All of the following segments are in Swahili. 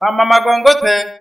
Mama Magongote, wangu,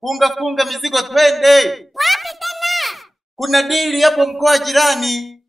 funga funga mizigo twende. wapi tena? Kuna dili hapo mkoa jirani. Dili.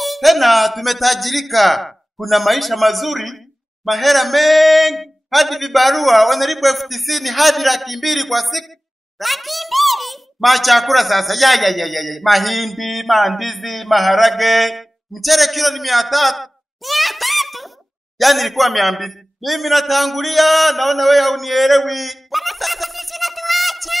Tena tumetajirika. Kuna maisha mazuri, mahera mengi, hadi vibarua wanalipwa elfu tisini hadi laki mbili kwa siku. Laki mbili. Machakula sasa ya ya ya ya, ya. mahindi, maandizi, maharage, mchere kilo ni mia tatu. Mia tatu. Jana ilikuwa mia mbili. Mimi natangulia, naona wewe haunielewi. Bwana sasa sisi unatuacha.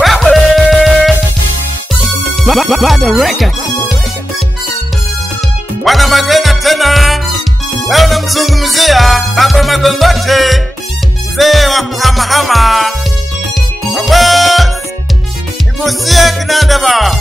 Wewe Ba- ba- record. Bwana Magena tena, leo namzungumzia Baba Magongote, mzee wa kuhamahama. Baba, nigusie kinandaba.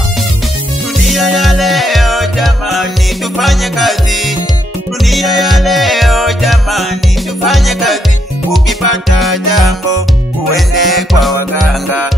Dunia ya leo jamani, tufanye kazi. Dunia ya leo jamani, tufanye kazi. Ukipata jambo uende kwa waganga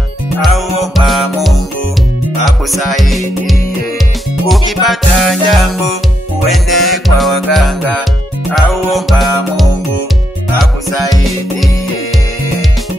au omba Mungu akusaidie. Ukipata jambo uende kwa waganga au omba Mungu akusaidie.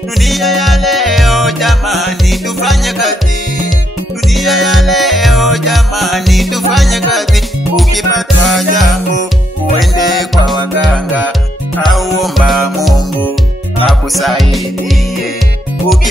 Dunia ya leo jamani, tufanye kazi. Dunia ya leo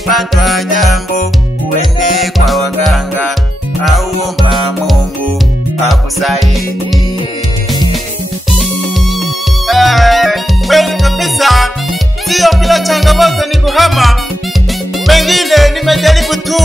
Ukipatwa jambo uende kwa waganga au omba Mungu akusaidie. Kweli kabisa, sio bila changamoto ni kuhama, pengine nimejaribu tu,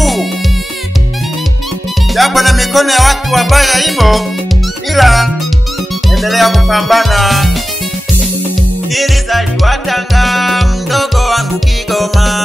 japo na mikono ya watu wabaya hivyo, ila endelea kupambana. Nilizaliwa Tanga, mdogo wangu Kigoma,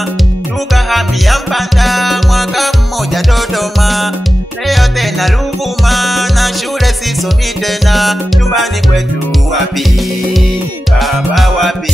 tukahamia Mpanda mwaka mmoja Dodoma. Leo tena Ruvuma na shule sisomi tena. Nyumbani kwetu wapi? Baba wapi?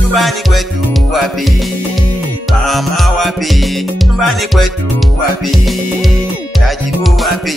Nyumbani kwetu wapi? Mama wapi? Nyumbani kwetu wapi? Tajibu wapi?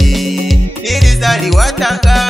Nilizaliwa Tanga,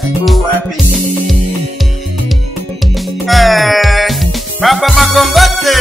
Tajibu wapi? Eh, Baba Magongote,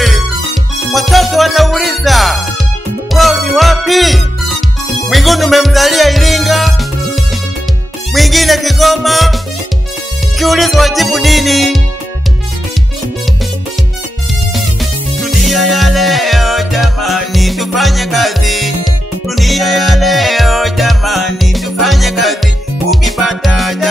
watoto wanauliza kwao ni wapi? Mwingine umemzalia Iringa, mwingine Kigoma, kiulizo wajibu nini?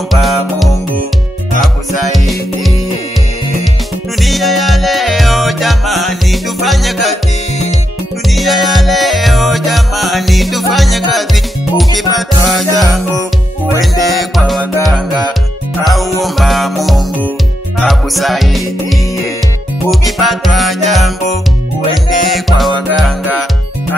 Au omba Mungu akusaidie. Dunia ya leo jamani, tufanye kazi. Dunia ya leo jamani, tufanye kazi. Ukipatwa jambo uende kwa waganga au omba Mungu akusaidie. Ukipatwa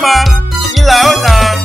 kuhama, ila ona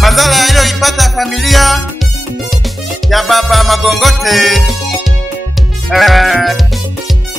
madhara yaliyoipata familia ya Baba Magongote. Eh,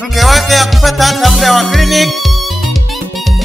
mke wake hakupata hata muda wa kliniki.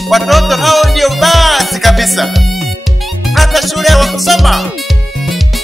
Watoto hao ndio basi kabisa, hata shule hawakusoma.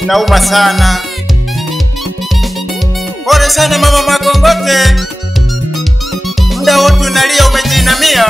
Nauma sana. Pole sana Mama Magongote, muda wote unalia umejinamia.